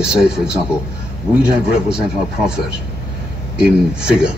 They say, for example, we don't represent our prophet in figure,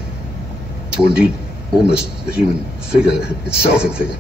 or indeed almost the human figure itself in figure,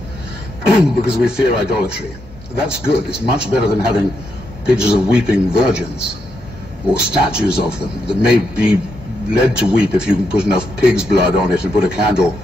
because we fear idolatry. That's good. It's much better than having pictures of weeping virgins or statues of them that may be led to weep if you can put enough pig's blood on it and put a candle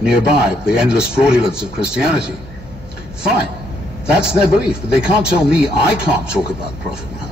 nearby. The endless fraudulence of Christianity. Fine. That's their belief. But they can't tell me I can't talk about Prophet Muhammad.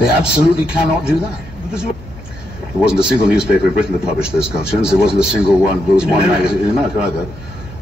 They absolutely cannot do that. There wasn't a single newspaper in Britain that published those cartoons. There wasn't a single one, there was one magazine in America either.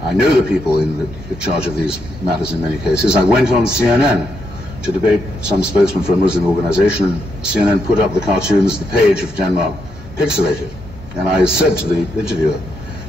I know the people in, the, in charge of these matters in many cases. I went on CNN to debate some spokesman for a Muslim organization, and CNN put up the cartoons, the page of Denmark, pixelated. And I said to the interviewer,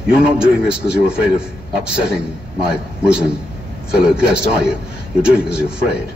you're not doing this because you're afraid of upsetting my Muslim fellow guest, are you? You're doing it because you're afraid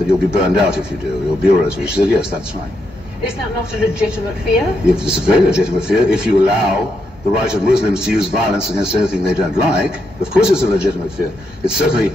that you'll be burned out if you do, your bureaus. She said, yes, that's right. Is that not a legitimate fear? It's a very legitimate fear. If you allow the right of Muslims to use violence against anything they don't like, of course it's a legitimate fear. It's certainly,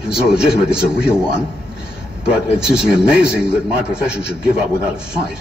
it's not legitimate, it's a real one. But it seems to me amazing that my profession should give up without a fight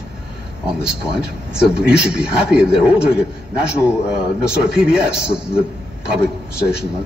on this point. So you should be happy, and they're all doing it. National, uh, no, sorry, PBS, the, the public station, uh,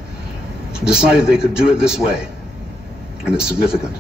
decided they could do it this way, and it's significant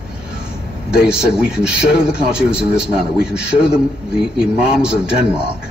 they said we can show the cartoons in this manner. We can show them the imams of Denmark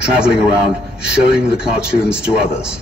traveling around showing the cartoons to others.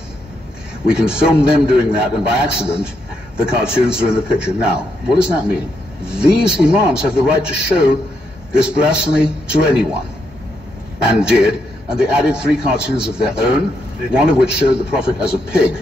We can film them doing that, and by accident, the cartoons are in the picture. Now, what does that mean? These imams have the right to show this blasphemy to anyone, and did, and they added three cartoons of their own, one of which showed the Prophet as a pig,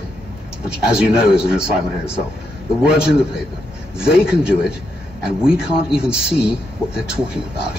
which, as you know, is an incitement in itself. The words in the paper. They can do it, and we can't even see what they're talking about.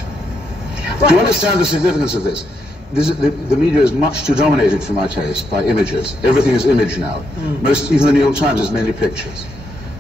Right. Do you understand the significance of this? this the, the, media is much too dominated, for my taste, by images. Everything is image now. Mm. Most, even the New York Times is mainly pictures.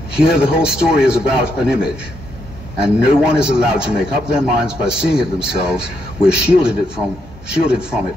Here, the whole story is about an image, and no one is allowed to make up their minds by seeing it themselves. We're shielded it from shielded from it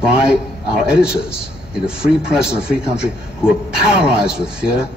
by our editors in a free press and a free country who are paralyzed with fear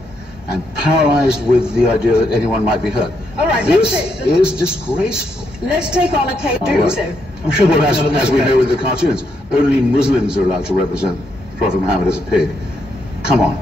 and paralyzed with the idea that anyone might be hurt. All right, this is disgraceful. Let's take on a case. Do right. so. I'm sure well, as, as we know with the cartoons, only Muslims are allowed to represent Prophet Muhammad as a pig. Come on,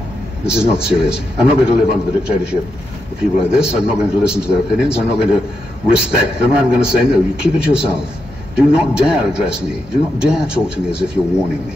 this is not serious. I'm not going to live under the dictatorship of people like this. I'm not going to listen to their opinions. I'm not going to respect them. I'm going to say, no, you keep it yourself. Do not dare address me. Do not dare talk to me as if you're warning me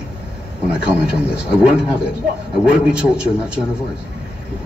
when I comment on this. I won't have it. I won't be talked to in that tone of voice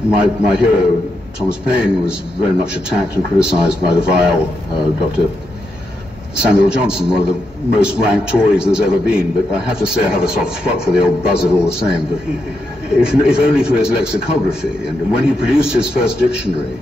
my, my hero, Thomas Paine, was very much attacked and criticized by the vile uh, Dr. Samuel Johnson, one of the most ranked Tories there's ever been. But I have to say I have a soft spot for the old buzzard all the same, but if, if only for his lexicography. And when he produced his first dictionary,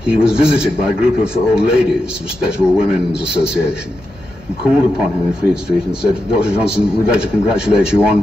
he was visited by a group of old ladies, Respectable Women's Association, who called upon him in Fleet Street and said, Dr. Johnson, we'd like to congratulate you on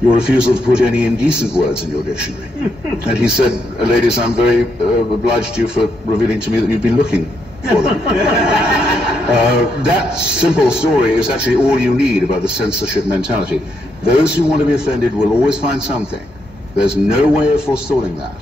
your refusal to put any indecent words in your dictionary. and he said, ladies, I'm very uh, obliged to you for revealing to me that you've been looking for them. uh, that simple story is actually all you need about the censorship mentality. Those who want to be offended will always find something. There's no way of forestalling that.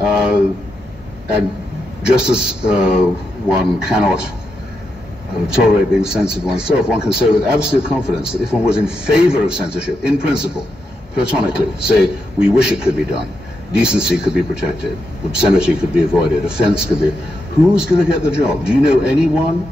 Uh, and just as uh, one cannot tolerate being censored oneself, one can say with absolute confidence that if one was in favor of censorship, in principle, platonically, say, we wish it could be done, decency could be protected, obscenity could be avoided, offense could be, who's going to get the job? Do you know anyone?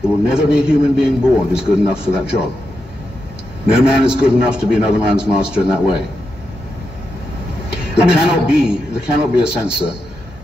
There will never be a human being born who's good enough for that job. No man is good enough to be another man's master in that way. There cannot be, there cannot be a censor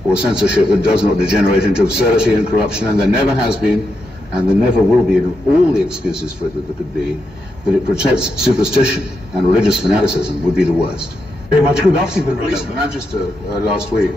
or censorship that does not degenerate into absurdity and corruption, and there never has been, and there never will be, and all the excuses for it that there could be, that it protects superstition and religious fanaticism would be the worst. Very much good afternoon. Manchester uh, last week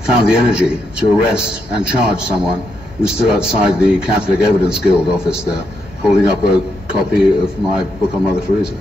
found the energy to arrest and charge someone who's still outside the Catholic Evidence Guild office there, holding up a copy of my book on Mother Teresa.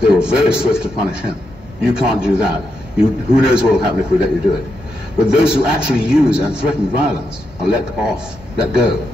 They were very swift to punish him. You can't do that. You, who knows what will happen if we let you do it. But those who actually use and threaten violence are let off, let go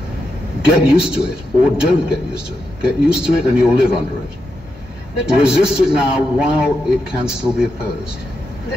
get used to it or don't get used to it. Get used to it and you'll live under it. Resist it now while it can still be opposed.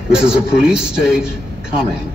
this is a police state coming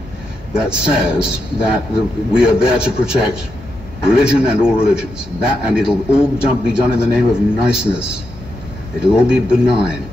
that says that the, we are there to protect Religion and all religions. That, and it'll all done, be done in the name of niceness. It'll all be benign.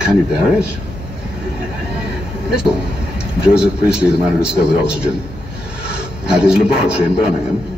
Can you bear it? Joseph Priestley, the man who discovered oxygen, had his laboratory in Birmingham,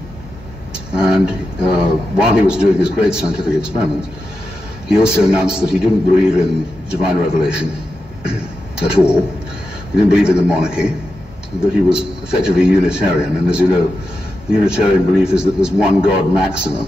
and uh, while he was doing his great scientific experiments, he also announced that he didn't believe in divine revelation at all. He didn't believe in the monarchy, that he was effectively Unitarian, and as you know, the Unitarian belief is that there's one God maximum,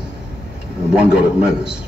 one God at most,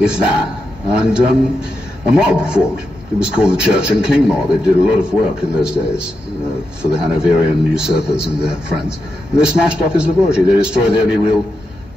if that. And um, a mob formed. It was called the Church and King mob. It did a lot of work in those days uh, for the Hanoverian usurpers and their friends. And they smashed up his laboratory. They destroyed the only real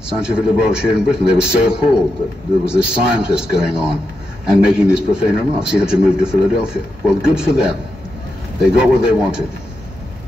scientific laboratory in Britain. They were so appalled that there was this scientist going on and making these profane remarks. He had to move to Philadelphia. Well, good for them. They got what they wanted.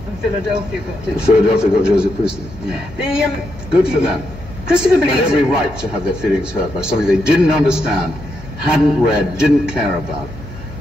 And Philadelphia got it. Philadelphia got Joseph Priestley. Yeah. The, um, Good for them. Christopher They had believes every right to have their feelings hurt by something they didn't understand, hadn't read, didn't care about,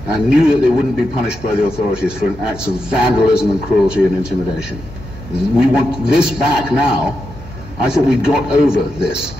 and knew that they wouldn't be punished by the authorities for acts of vandalism and cruelty and intimidation. We want this back now. I thought we got over this.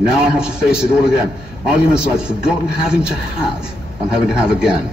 Now I have to face it all again. Arguments I've forgotten having to have, I'm having to have again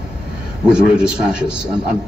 with religious fascists. And I'm,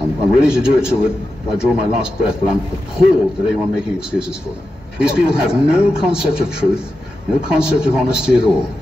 I'm, I'm ready to do it till I draw my last breath, but I'm appalled that anyone making excuses for them. These people have no concept of truth, no concept of honesty at all.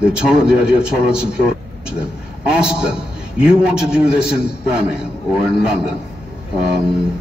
They're tolerant, the idea of tolerance and plurality to them. Ask them, you want to do this in Birmingham or in London um,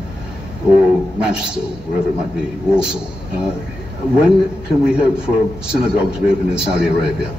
or Manchester, wherever it might be, Walsall. Uh, when can we hope for a synagogue to be opened in Saudi Arabia?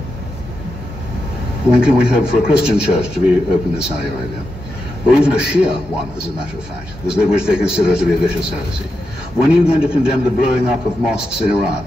When can we hope for a Christian church to be opened in Saudi Arabia? Or even a Shia one, as a matter of fact, which they consider to be a vicious heresy. When are you going to condemn the blowing up of mosques in Iraq?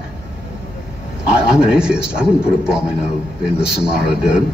I, am an atheist. I wouldn't put a bomb in, a, in the Samarra Dome.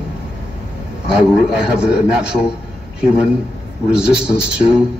I, I have a natural human resistance to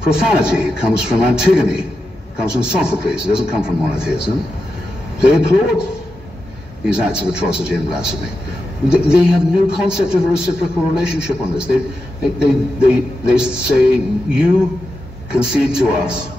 profanity. It comes from Antigone. It comes from Sophocles. It doesn't come from monotheism. They applaud these acts of atrocity and blasphemy. They have no concept of a reciprocal relationship on this. They, they, they, they, they say, you concede to us,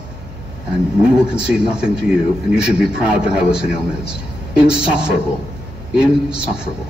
and we will concede nothing to you, and you should be proud to have us in your midst. Insufferable. Insufferable.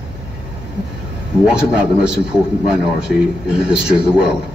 What about the most important minority in the history of the world?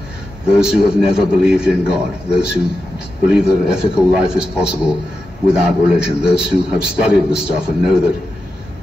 Those who have never believed in God, those who believe that an ethical life is possible without religion, those who have studied the stuff and know that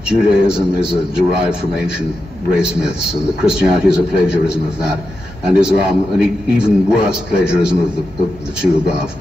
Judaism is a, derived from ancient race myths, and that Christianity is a plagiarism of that, and Islam an e- even worse plagiarism of the, of the two above,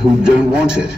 who don't want it.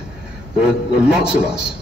There are, there are lots of us.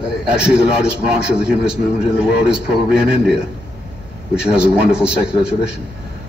Uh, actually, the largest branch of the humanist movement in the world is probably in India, which has a wonderful secular tradition.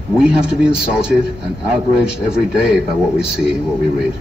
We have to be insulted and outraged every day by what we see and what we read,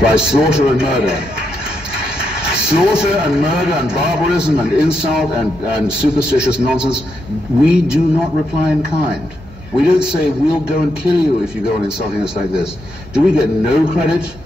by slaughter and murder slaughter and murder and barbarism and insult and, and superstitious nonsense, we do not reply in kind. We don't say, we'll go and kill you if you go on insulting us like this. Do we get no credit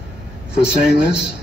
for saying this?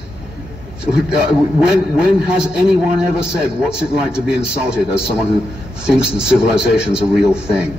Uh, when, when has anyone ever said, what's it like to be insulted as someone who thinks that civilization's a real thing?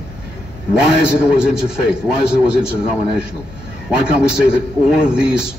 Why is it always interfaith? Why is it always interdenominational? Why can't we say that all of these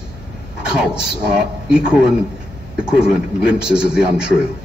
cults are equal and equivalent glimpses of the untrue.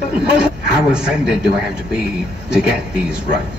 How offended do I have to be to get these rights?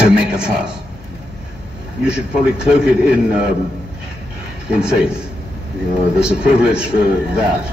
To make a fuss? You should probably cloak it in um, in faith. You know, there's a privilege for that.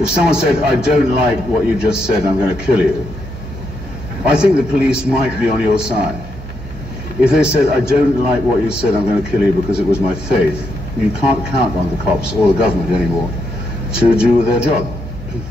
If someone said, I don't like what you just said, I'm going to kill you, I think the police might be on your side. If they said, I don't like what you said, I'm going to kill you because it was my faith, you can't count on the cops or the government anymore to do their job.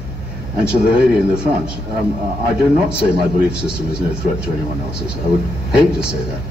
And to the lady in the front, um, I do not say my belief system is no threat to anyone else's. I would hate to say that.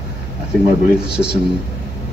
I think my belief system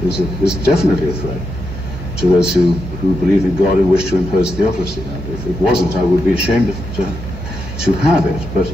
is, a, is definitely a threat to those who, who believe in God and wish to impose theocracy. If it wasn't, I would be ashamed to, to have it. But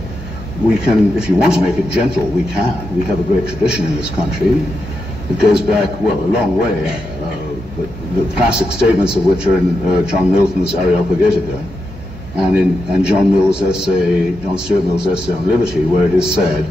we can, if you want to make it gentle, we can. We have a great tradition in this country. It goes back, well, a long way. Uh, the classic statements of which are in uh, John Milton's Areopagitica and in and John Mill's essay, John Stuart Mill's essay on liberty, where it is said,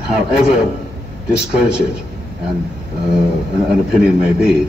however discredited and uh, an, an, opinion may be,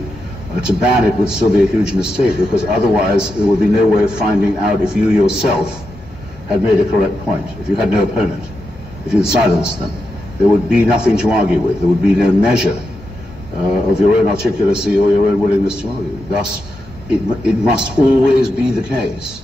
to ban it would still be a huge mistake because otherwise there would be no way of finding out if you yourself had made a correct point, if you had no opponent, if you'd silenced them. There would be nothing to argue with. There would be no measure uh, of your own articulacy or your own willingness to argue. Thus, it, it must always be the case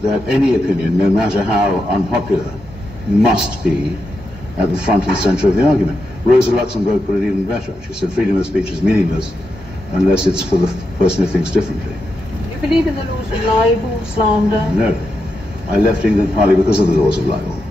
that any opinion, no matter how unpopular, must be at the front and center of the argument. Rosa Luxemburg put it even better. She said freedom of speech is meaningless unless it's for the person who thinks differently. You believe in the laws of libel, slander? No. I left England partly because of the laws of libel.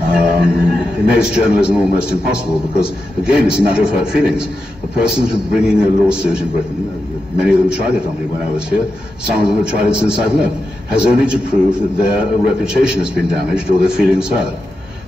Um, it makes journalism almost impossible because, again, it's a matter of hurt feelings. A person who's bringing a lawsuit in Britain, many of them tried it on me when I was here, some of them have tried it since I've left, has only to prove that their reputation has been damaged or their feelings hurt.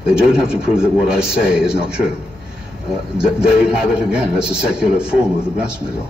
They don't have to prove that what I say is not true. Uh, th- there you have it again. That's a secular form of the blasphemy law.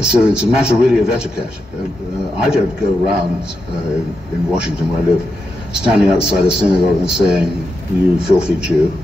So it's a matter really of etiquette. Uh, uh, I don't go around uh, in, in Washington where I live standing outside a synagogue and saying, you filthy Jew.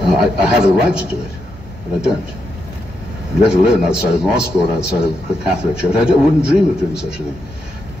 Uh, I, I, have the right to do it, but I don't. Let alone outside of mosque or outside of a Catholic church. I wouldn't dream of doing such a thing.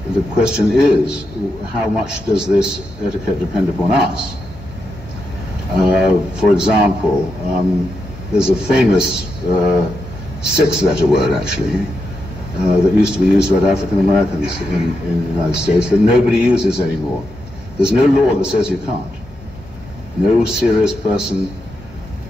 The question is, how much does this etiquette depend upon us? Uh, for example, um, there's a famous uh, six-letter word, actually, uh, that used to be used about African Americans in, in, the United States that nobody uses anymore. There's no law that says you can't. No serious person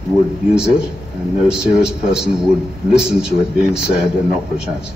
would use it, and no serious person would listen to it being said and not protest.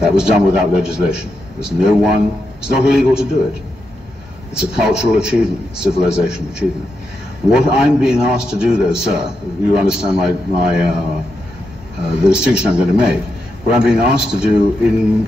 That was done without legislation. There's no one, it's not illegal to do it. It's a cultural achievement, civilization achievement. What I'm being asked to do, though, sir, you understand my, my uh, uh, the distinction I'm going to make, what I'm being asked to do in,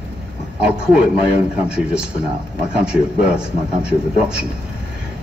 I'll call it my own country just for now, my country of birth, my country of adoption,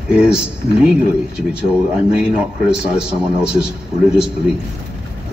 is legally to be told I may not criticize someone else's religious belief.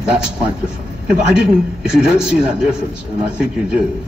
That's quite different. Yeah, but I didn't. If you don't see that difference, and I think you do,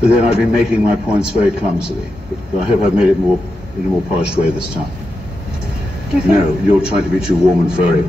then I've been making my points very clumsily. But I hope I've made it more in a more polished way this time. No, you're trying to be too warm and furry.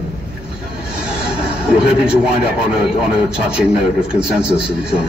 You're hoping to wind up on a, on a touching note of consensus and so on.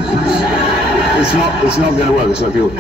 It's not, it's not going to work. It's like people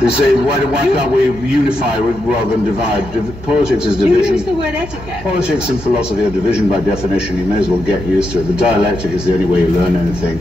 they say, why, why can't we unify rather than divide? Politics is division. You use the word etiquette. Politics and philosophy are division by definition. You may as well get used to it. The dialectic is the only way you learn anything.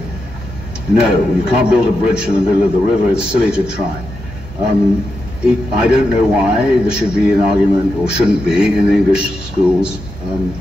No, you can't build a bridge in the middle of the river. It's silly to try. Um, it, I don't know why there should be an argument, or shouldn't be, in English schools. Um,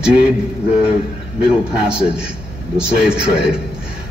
did the Middle Passage, the slave trade,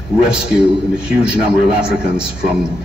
rescue a huge number of Africans from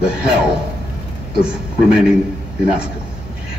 the hell of remaining in Africa.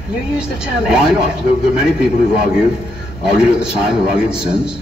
You use the term Why not? There, there, are many people who've argued, argued at the time, have argued since.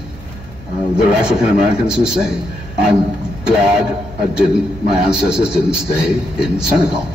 Uh, there are African Americans who say, I'm glad I didn't, my ancestors didn't stay in Senegal.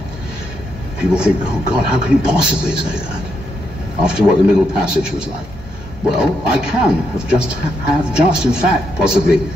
People think, oh God, how can you possibly say that? After what the Middle Passage was like. Well, I can have just, have just, in fact, possibly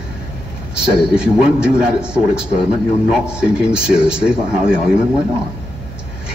said it. If you won't do that at thought experiment, you're not thinking seriously about how the argument went on.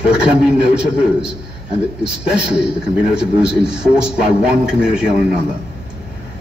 There can be no taboos, and especially there can be no taboos enforced by one community on another.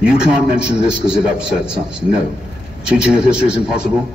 You can't mention this because it upsets us. No. Teaching of history is impossible.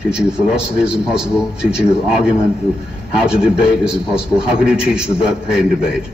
Teaching of philosophy is impossible. Teaching of argument, how to debate is impossible. How can you teach the Burke-Paine debate?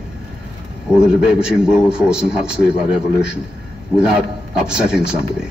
or the debate between Wilberforce and Huxley about evolution without upsetting somebody.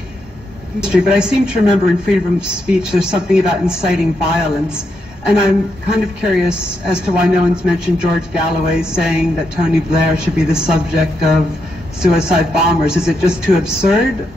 History, but I seem to remember in freedom of speech there's something about inciting violence. And I'm kind of curious as to why no one's mentioned George Galloway saying that Tony Blair should be the subject of suicide bombers. Is it just too absurd?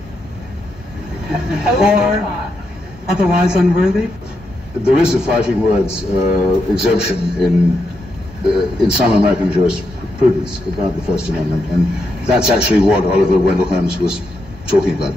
or otherwise unworthy? There is a fighting words uh, exemption in, uh, in some American jurisprudence about the First Amendment, and that's actually what Oliver Wendell Holmes was talking about.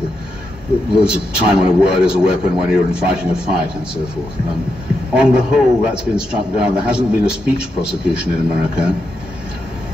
There's a time when a word is a weapon when you're in fighting a fight and so forth. Um, on the whole, that's been struck down. There hasn't been a speech prosecution in America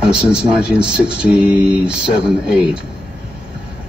uh, since 1967-8.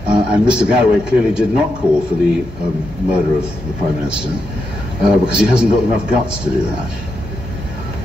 Uh, and Mr. Galloway clearly did not call for the um, murder of the Prime Minister uh, because he hasn't got enough guts to do that.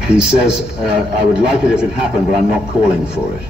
He says, uh, I would like it if it happened, but I'm not calling for it.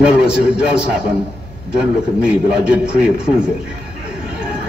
In other words, if it does happen, don't look at me, but I did pre-approve it.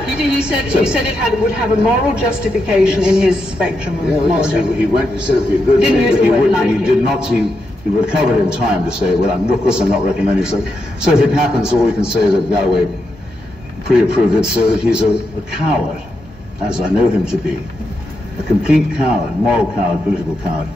You, you said you said it had would have a moral justification in his spectrum of Yeah, well, yes, he, he went, he said it would be a good Didn't thing, but he, would, but he did not, he, he recovered in time to say, well, I'm, of course I'm not recommending so. So if it happens, all we can say is that Galloway pre-approved it so that he's a, a coward, as I know him to be. A complete coward, moral coward, political coward,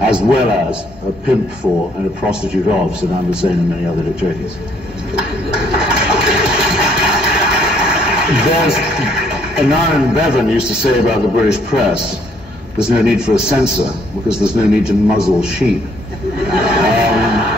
as well as a pimp for and a prostitute of Saddam Hussein and many other dictators. There's, Aneurin Bevan used to say about the British press, there's no need for a censor because there's no need to muzzle sheep. Um,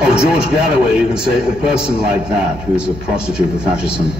of George Galloway, you can say a person like that, who's a prostitute for fascism,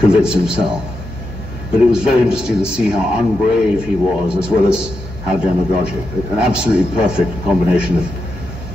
convicts himself. But it was very interesting to see how unbrave he was, as well as how demagogic. An absolutely perfect combination of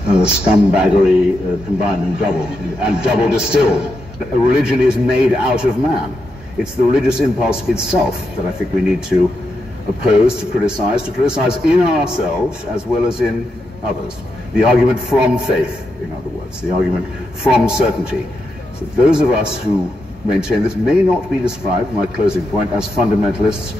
uh, scumbaggery uh, combined and doubled, and double distilled. A religion is made out of man. It's the religious impulse itself that I think we need to oppose, to criticize, to criticize in ourselves as well as in others. The argument from faith, in other words, the argument from certainty. So those of us who maintain this may not be described, my closing point, as fundamentalists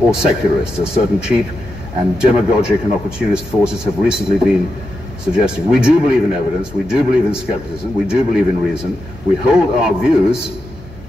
or secularists, as certain cheap and demagogic and opportunist forces have recently been suggesting. We do believe in evidence, we do believe in skepticism, we do believe in reason, we hold our views,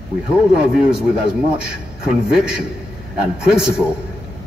we hold our views with as much conviction and principle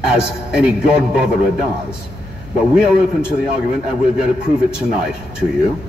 as any God botherer does. But we are open to the argument and we're going to prove it tonight to you.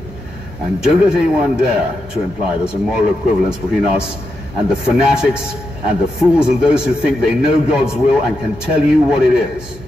And don't let anyone dare to imply there's a moral equivalence between us and the fanatics and the fools and those who think they know God's will and can tell you what it is,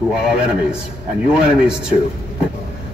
who are our enemies, and your enemies too.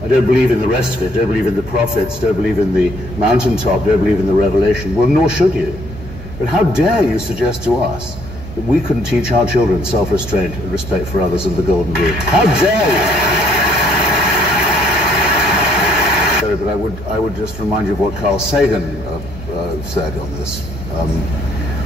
I don't believe in the rest of it, don't believe in the prophets, don't believe in the mountaintop, don't believe in the revelation. Well, nor should you. But how dare you suggest to us we couldn't teach our children self-restraint and respect for others and the golden rule? How dare you? Sorry, but I would, I would just remind you of what Carl Sagan uh, uh, said on this, um,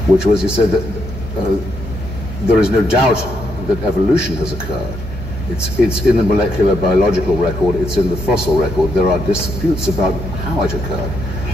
which was he said that uh, there is no doubt that evolution has occurred. It's, it's in the molecular biological record, it's in the fossil record. There are disputes about how it occurred.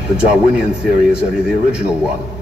The Darwinian theory is only the original one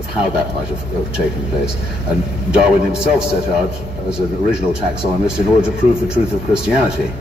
of how that might have, have taken place. And Darwin himself set out as an original taxonomist in order to prove the truth of Christianity.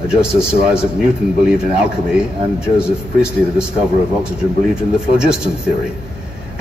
Uh, just as Sir Isaac Newton believed in alchemy and Joseph Priestley, the discoverer of oxygen, believed in the phlogiston theory.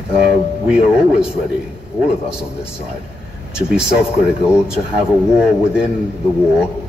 Uh, we are always ready, all of us on this side, to be self-critical, to have a war within the war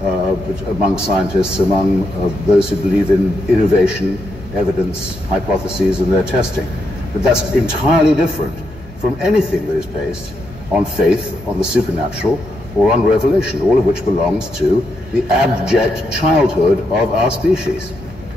uh, among scientists, among uh, those who believe in innovation, evidence, hypotheses, and their testing. But that's entirely different from anything that is based on faith, on the supernatural, or on revelation, all of which belongs to the abject childhood of our species,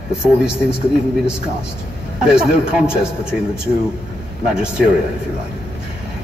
before these things could even be discussed. There's no contest between the two magisteria, if you like.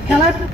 Can I?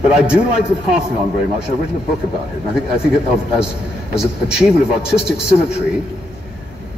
But I do like the Parthenon very much. I've written a book about it. And I think, I think of, as, as an achievement of artistic symmetry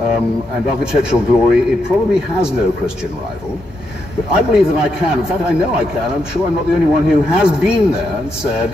um, and architectural glory, it probably has no Christian rival. But I believe that I can. In fact, I know I can. I'm sure I'm not the only one who has been there and said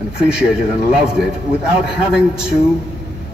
and appreciated and loved it without having to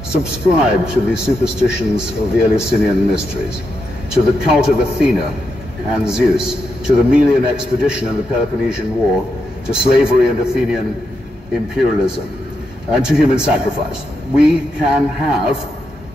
subscribe to the superstitions of the Eleusinian mysteries, to the cult of Athena and Zeus, to the Melian expedition and the Peloponnesian War, to slavery and Athenian imperialism, and to human sacrifice. We can have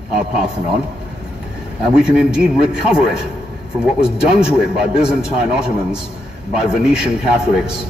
our Parthenon, and we can indeed recover it from what was done to it by Byzantine Ottomans, by Venetian Catholics,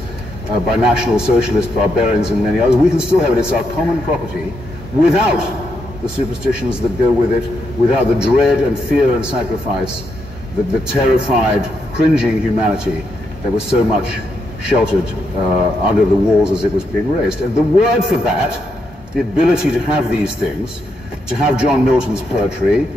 uh, by National Socialist barbarians, and many others. We can still have it. It's our common property without the superstitions that go with it, without the dread and fear and sacrifice, the, the terrified, cringing humanity that was so much sheltered uh, under the walls as it was being raised. And the word for that, the ability to have these things, to have John Milton's poetry,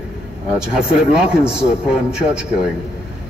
uh, to have Philip Larkin's uh, poem Church Going,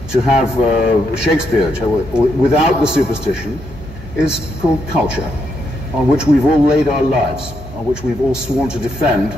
to have uh, Shakespeare, to, without the superstition, is called culture, on which we've all laid our lives, on which we've all sworn to defend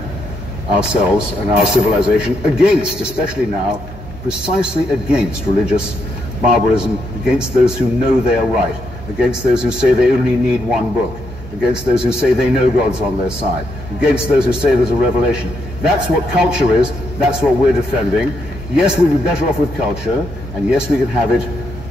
ourselves and our civilization against, especially now, precisely against religious barbarism, against those who know they are right, against those who say they only need one book, against those who say they know God's on their side, against those who say there's a revelation. That's what culture is, that's what we're defending. Yes, we'd be better off with culture, and yes, we can have it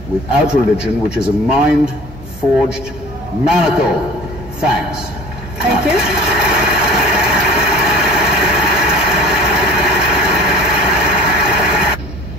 without religion, which is a mind forged miracle. Thanks. Thank you.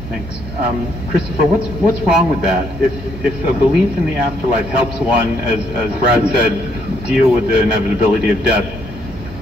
Thanks. Um, Christopher, what's what's wrong with that? If if a belief in the afterlife helps one, as as Brad said, deal with the inevitability of death,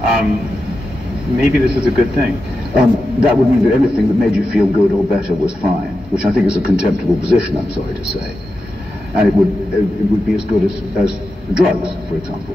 um, maybe this is a good thing. Um, that would mean that anything that made you feel good or better was fine, which I think is a contemptible position, I'm sorry to say. And it would, it would be as good as, as drugs, for example.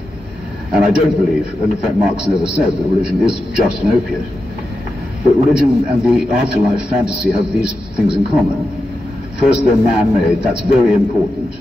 And I don't believe, and in fact Marx never said that religion is just an opiate. But religion and the afterlife fantasy have these things in common. First, they're man-made. That's very important.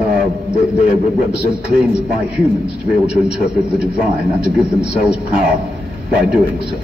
Uh, they, they represent claims by humans to be able to interpret the divine and to give themselves power by doing so.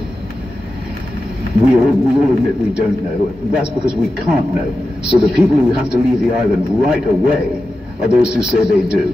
We all, we all admit we don't know. That's because we can't know. So the people who have to leave the island right away are those who say they do,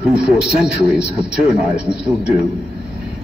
who for centuries have tyrannized and still do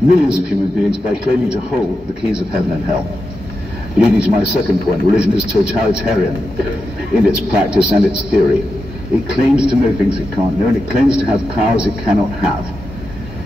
millions of human beings by claiming to hold the keys of heaven and hell. Leading to my second point, religion is totalitarian in its practice and its theory. It claims to know things it can't know, and it claims to have powers it cannot have.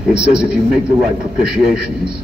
It says if you make the right propitiations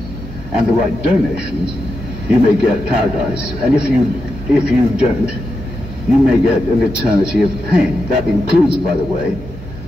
and the right donations, you may get paradise, and if you if you don't, you may get an eternity of pain. That includes, by the way,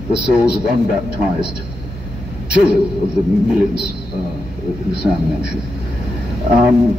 the souls of unbaptized children of the millions uh, who Sam mentioned. Um,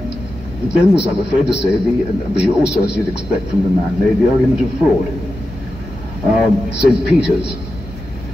then there's, I'm afraid to say, the, but you also, as you'd expect from the man, made the argument of fraud. Um, St. Peter's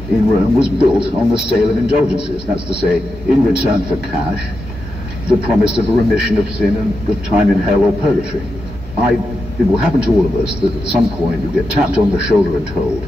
in Rome was built on the sale of indulgences. That's to say, in return for cash, the promise of a remission of sin and of time in hell or purgatory. I, it will happen to all of us that at some point you get tapped on the shoulder and told,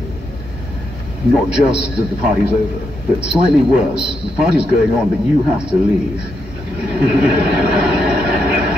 not just that the party's over, but slightly worse, the party's going on, but you have to leave.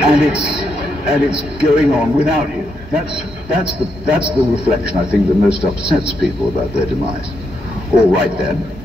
and it's and it's going on without you. That's that's the that's the reflection I think that most upsets people about their demise. All right then,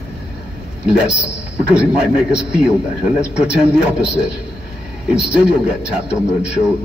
let's because it might make us feel better. Let's pretend the opposite. Instead, you'll get tapped on the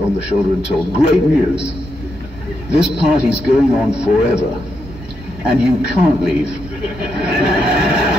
on the shoulder and told, "Great news! This party's going on forever, and you can't leave."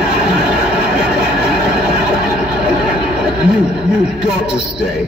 you, you've got to stay.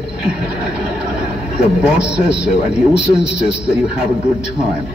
The boss says so, and he also insists that you have a good time.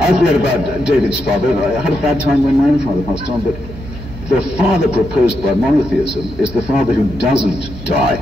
I've read about David's father. I had a bad time when my own father passed on, but the father proposed by monotheism is the father who doesn't die,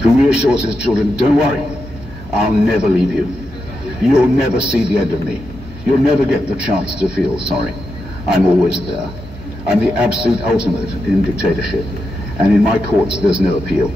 who reassures his children, don't worry, I'll never leave you. You'll never see the end of me. You'll never get the chance to feel sorry. I'm always there. I'm the absolute ultimate in dictatorship. And in my courts, there's no appeal.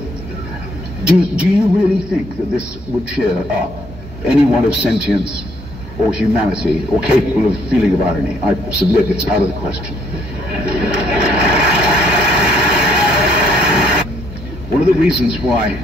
Do, do you really think that this would cheer up anyone of sentience or humanity or capable of feeling of irony? I submit it's out of the question. One of the reasons why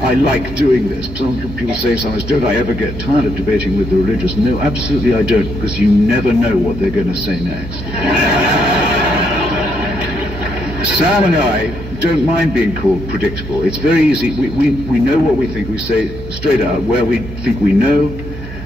I like doing this, some people say sometimes, don't I ever get tired of debating with the religious? No, absolutely I don't, because you never know what they're going to say next. Sam and I don't mind being called predictable. It's very easy. We, we, we know what we think. We say straight out where we think we know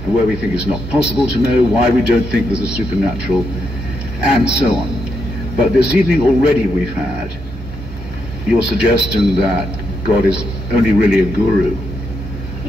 where we think it's not possible to know, why we don't think there's a supernatural, and so on. But this evening already we've had your suggestion that God is only really a guru,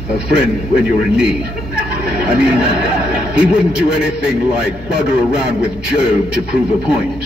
a friend when you're in need. I mean, he wouldn't do anything like bugger around with Job to prove a point.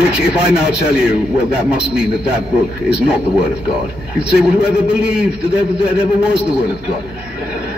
Which, if I now tell you, well, that must mean that that book is not the Word of God, you'd say, well, whoever believed that ever, that ever was the Word of God?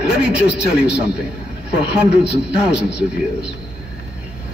Let me just tell you something. For hundreds and thousands of years,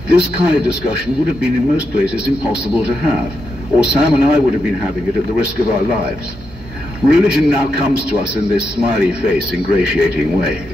this kind of discussion would have been in most places impossible to have, or Sam and I would have been having it at the risk of our lives. Religion now comes to us in this smiley face, ingratiating way,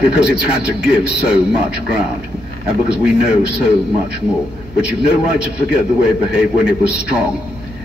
because it's had to give so much ground, and because we know so much more. But you've no right to forget the way it behaved when it was strong,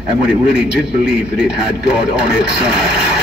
and when it really did believe that it had God on its side.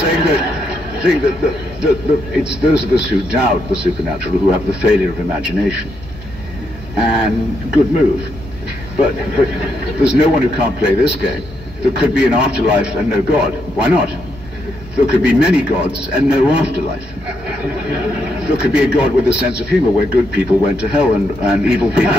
Saying that, saying that, that, that, that it's those of us who doubt the supernatural who have the failure of imagination. and good move. But, but there's no one who can't play this game. There could be an afterlife and no God. Why not? There could be many gods and no afterlife. There could be a God with a sense of humor where good people went to hell and, and evil people.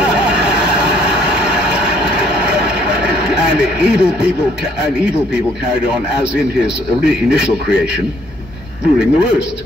and evil people and evil people carried on as in his initial creation, ruling the roost.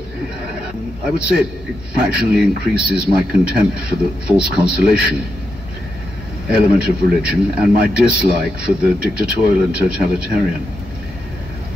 I would say it, it fractionally increases my contempt for the false consolation element of religion and my dislike for the dictatorial and totalitarian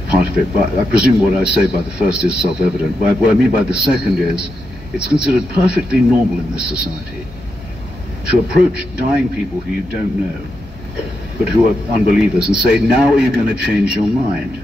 part of it. But I presume what I say by the first is self-evident. What I mean by the second is it's considered perfectly normal in this society to approach dying people who you don't know, but who are unbelievers, and say, now are you going to change your mind?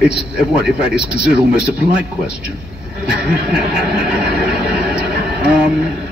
It's, what, in fact, it's considered almost a polite question. um,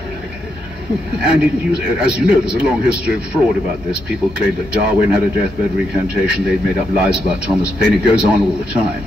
and it used, as you know, there's a long history of fraud about this. People claim that Darwin had a deathbed recantation. They'd made up lies about Thomas Paine. It goes on all the time.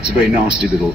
It's a very nasty little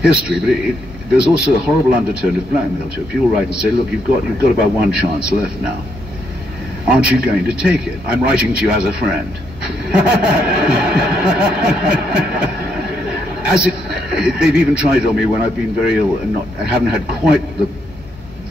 history, but it, it, there's also a horrible undertone of blackmail to it. People write and say, look, you've got, you've got about one chance left now. Aren't you going to take it? I'm writing to you as a friend. as it, it, they've even tried on me when I've been very ill and not, I haven't had quite the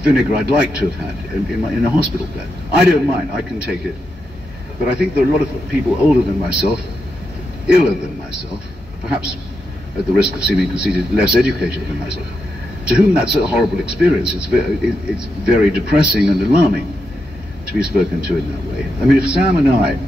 vinegar I'd like to have had in, in, my, in a hospital bed. I don't mind, I can take it. But I think there are a lot of people older than myself, iller than myself, perhaps at the risk of seeming conceited, less educated than myself, to whom that's a horrible experience. It's very, it, it's very depressing and alarming to be spoken to in that way. I mean, if Sam and I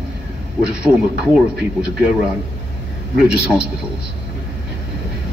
were to form a core of people to go around religious hospitals,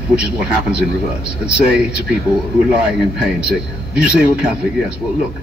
which is what happens in reverse, and say to people who are lying in pain, say, did you say you were Catholic? Yes. Well, look,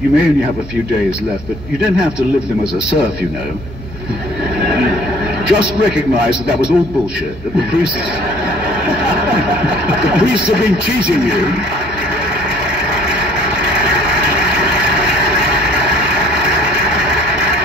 you may only have a few days left, but you don't have to live them as a serf, you know. Just recognize that that was all bullshit, that the priests, the priests have been cheating you.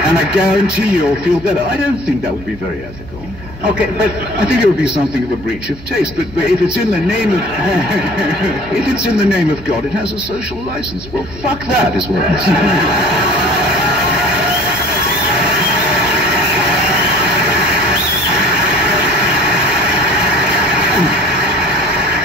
And I guarantee you'll feel better. I don't think that would be very ethical. Okay, but I think it would be something of a breach of taste, but, but if it's in the name of if it's in the name of God, it has a social license. Well, fuck that is what I say.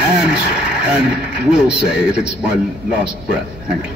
and and will say if it's my last breath. Thank you.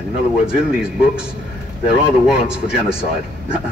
In other words, in these books, there are the warrants for genocide,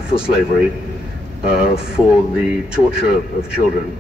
for slavery, uh, for the torture of children,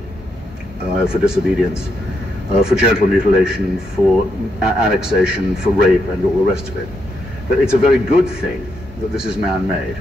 uh, for disobedience, uh, for genital mutilation, for annexation, for rape, and all the rest of it. But it's a very good thing that this is man-made.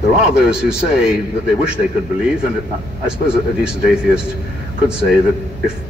There are those who say that they wish they could believe, and I suppose a decent atheist could say that if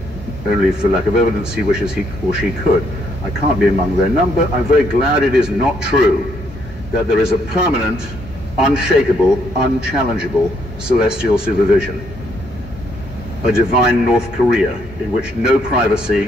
only for lack of evidence he wishes he or she could. I can't be among their number. I'm very glad it is not true that there is a permanent, unshakable, unchallengeable celestial supervision. A divine North Korea in which no privacy,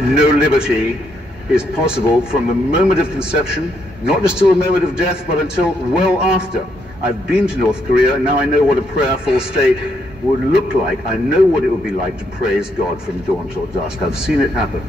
no liberty is possible from the moment of conception, not just till the moment of death, but until well after. I've been to North Korea and now I know what a prayerful state would look like. I know what it would be like to praise God from dawn till dusk. I've seen it happen.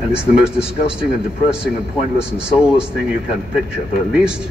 And it's the most disgusting and depressing and pointless and soulless thing you can picture. But at least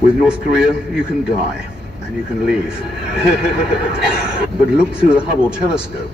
with North Korea, you can die and you can leave. but look through the Hubble telescope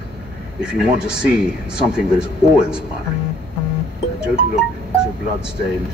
if you want to see something that is awe-inspiring. Don't look to blood-stained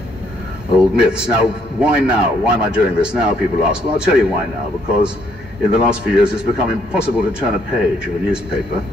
old myths. Now, why now? Why am I doing this now? People ask. Well, I'll tell you why now. Because in the last few years, it's become impossible to turn a page of a newspaper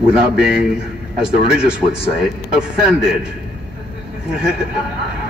without being, as the religious would say, offended.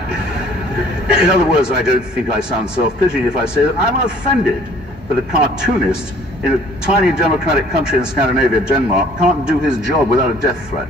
in other words, I don't think I sound self-pitying if I say that I'm offended that a cartoonist in a tiny democratic country in Scandinavia, Denmark, can't do his job without a death threat,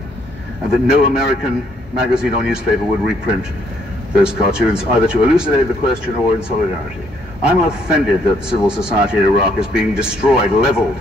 and that no American magazine or newspaper would reprint those cartoons either to elucidate the question or in solidarity. I'm offended that civil society in Iraq is being destroyed, leveled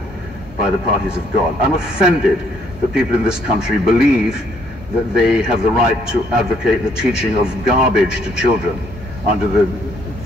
by the parties of God. I'm offended that people in this country believe that they have the right to advocate the teaching of garbage to children under the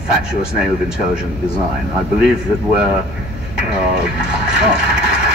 fatuous name of intelligent design. I believe that we're... Uh, oh,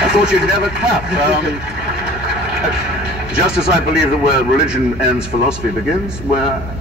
I thought you'd never clap. Um, Just as I believe that where religion ends, philosophy begins, where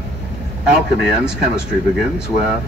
alchemy ends, chemistry begins, where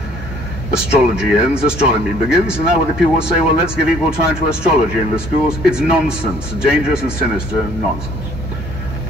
astrology ends, astronomy begins, and now the people will say, well, let's give equal time to astrology in the schools. It's nonsense, dangerous and sinister nonsense.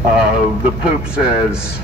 Uh, the Pope says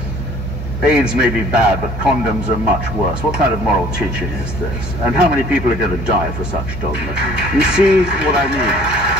AIDS may be bad, but condoms are much worse. What kind of moral teaching is this? And how many people are going to die for such dogma? You see what I mean?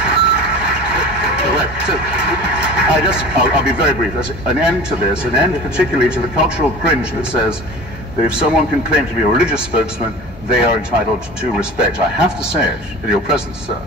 So I just, I'll, I'll be very brief. There's an end to this, an end particularly to the cultural cringe that says that if someone can claim to be a religious spokesman, they are entitled to respect. I have to say it in your presence, sir.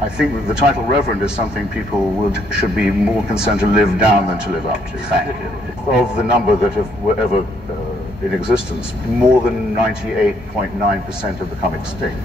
I think that the title Reverend is something people would should be more concerned to live down than to live up to. Thank you. Of the number that have, were ever uh, in existence, more than 98.9% have become extinct.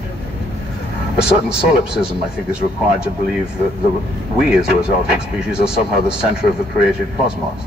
A certain solipsism, I think, is required to believe that the, we, as a resulting species, are somehow the center of the created cosmos.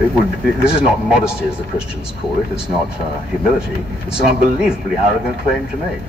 It would, this is not modesty, as the Christians call it. It's not uh, humility. It's an unbelievably arrogant claim to make.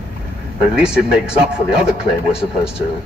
But at least it makes up for the other claim we're supposed to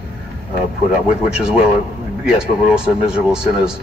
uh, put up with, which is, well, yes, but we're also miserable sinners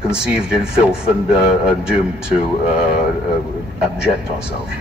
conceived in filth and uh, doomed to uh, uh, abject ourselves.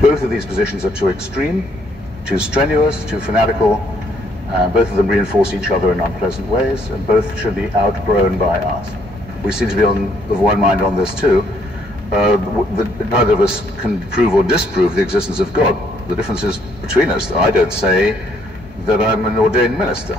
Both of these positions are too extreme, too strenuous, too fanatical. both of them reinforce each other in unpleasant ways, and both should be outgrown by us. We seem to be on, of one mind on this too. Uh, the, neither of us can prove or disprove the existence of God. The difference is between us. I don't say that I'm an ordained minister.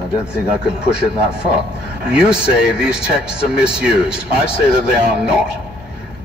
I don't think I could push it that far. You say these texts are misused. I say that they are not.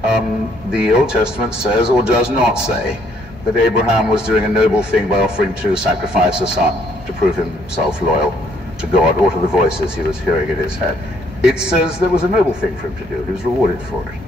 Um, the Old Testament says, or does not say, that Abraham was doing a noble thing by offering to sacrifice a son to prove himself loyal to God or to the voices he was hearing in his head. It says there was a noble thing for him to do. He was rewarded for it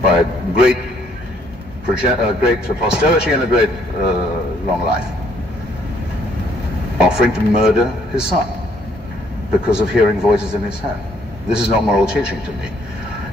by great, uh, great posterity and a great uh, long life. Offering to murder his son because of hearing voices in his head. This is not moral teaching to me.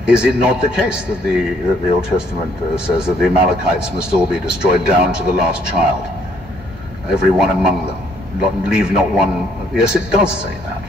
Is it not the case that the, that the Old Testament uh, says that the Amalekites must all be destroyed down to the last child? Every one among them. Not, leave not one. Yes, it does say that.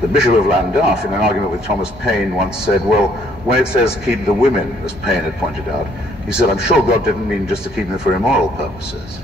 The Bishop of Llandaff, in an argument with Thomas Paine, once said, well, when it says keep the women, as Paine had pointed out, he said, I'm sure God didn't mean just to keep them for immoral purposes.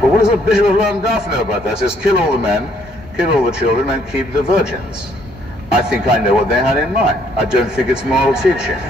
But what does the Bishop of Llandaff know about that? He says, kill all the men, kill all the children, and keep the virgins. I think I know what they had in mind. I don't think it's moral teaching.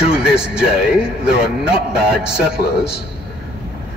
to this day, there are nutbag settlers,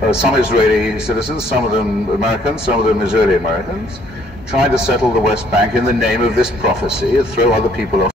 uh, some Israeli citizens, some of them Americans, some of them Israeli Americans, trying to settle the West Bank in the name of this prophecy and throw other people off.